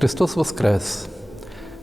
Христос Воскрес!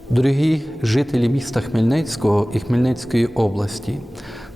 Дорогі жителі міста Хмельницького і Хмельницької області,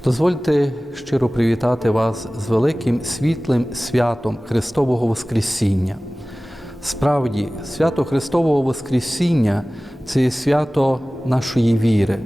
дозвольте щиро привітати вас з великим світлим святом Христового Воскресіння. Справді, свято Христового Воскресіння це свято нашої віри,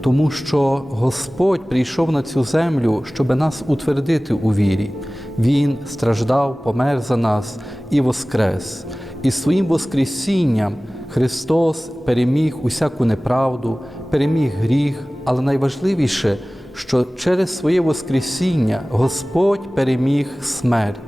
тому що Господь прийшов на цю землю, щоб нас утвердити у вірі. Він страждав, помер за нас і воскрес. І своїм Воскресінням Христос переміг усяку неправду, переміг гріх, але найважливіше, що через своє Воскресіння Господь переміг смерть.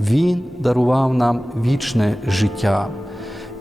Він дарував нам вічне життя.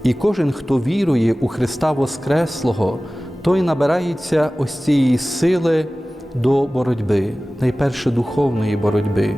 І кожен, хто вірує у Христа Воскреслого, той набирається ось цієї сили до боротьби, найперше духовної боротьби,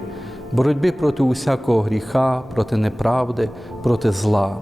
боротьби проти усякого гріха, проти неправди, проти зла.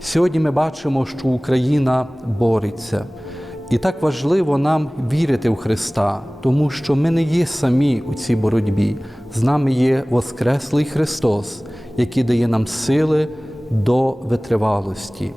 Сьогодні ми бачимо, що Україна бореться. І так важливо нам вірити в Христа, тому що ми не є самі у цій боротьбі. З нами є Воскреслий Христос, який дає нам сили до витривалості.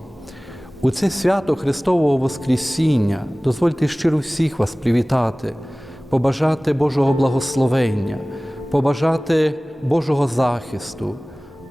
У це свято Христового Воскресіння дозвольте щиро всіх вас привітати, побажати Божого благословення, побажати Божого захисту,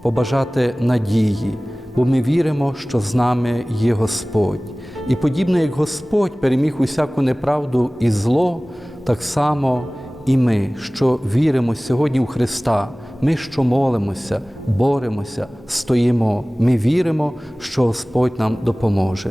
побажати надії, бо ми віримо, що з нами є Господь. І подібно як Господь переміг усяку неправду і зло, так само і ми, що віримо сьогодні в Христа, ми, що молимося, боремося, стоїмо, ми віримо, що Господь нам допоможе.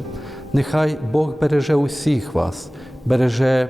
Нехай Бог береже усіх вас, береже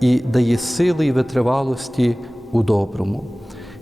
і дає сили і витривалості у доброму.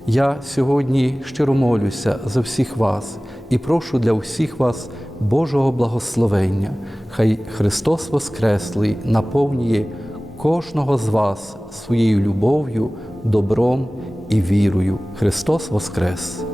Я сьогодні щиро молюся за всіх вас і прошу для всіх вас Божого благословення. Хай Христос Воскреслий наповнює кожного з вас своєю любов'ю, добром і вірою. Христос Воскрес!